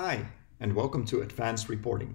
Hi, and welcome to Advanced Reporting.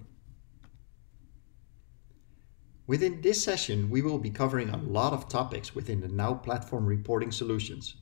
Within this session, we will be covering a lot of topics within the Now Platform reporting solutions.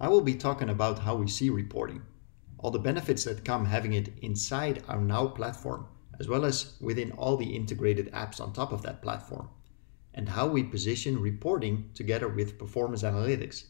I will be talking about how we see reporting, all the benefits that come having it inside our Now platform, as well as within all the integrated apps on top of that platform, and how we position reporting together with performance analytics.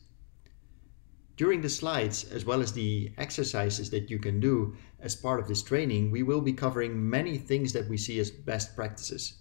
During the slides, as well as the exercises that you can do as part of this training, we will be covering many things that we see as best practices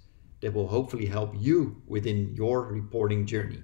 that will hopefully help you within your reporting journey.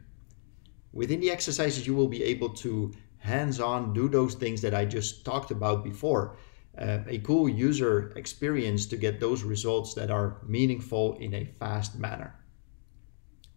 Within the exercises, you will be able to hands-on do those things that I just talked about before. Uh, a cool user experience to get those results that are meaningful in a fast manner.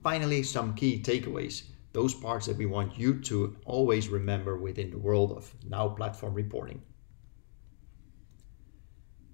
Finally, some key takeaways those parts that we want you to always remember within the world of Now Platform reporting.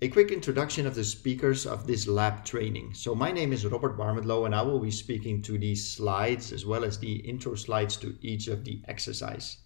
A quick introduction of the speakers of this lab training. So my name is Robert Barmetlo and I will be speaking to these slides as well as the intro slides to each of the exercise.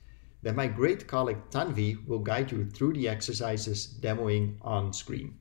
Then my great colleague Tanvi will guide you through the exercises demoing on screen.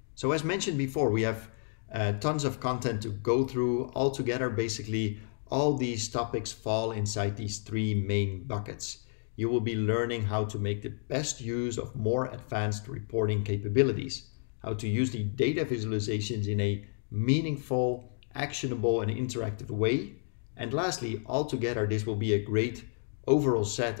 So as mentioned before, we have uh, tons of content to go through. Altogether, basically, all these topics fall inside these three main buckets. You will be learning how to make the best use of more advanced reporting capabilities, how to use the data visualizations in a meaningful, actionable, and interactive way. And lastly, altogether, this will be a great overall set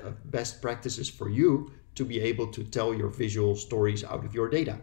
of best practices for you to be able to tell your visual stories out of your data.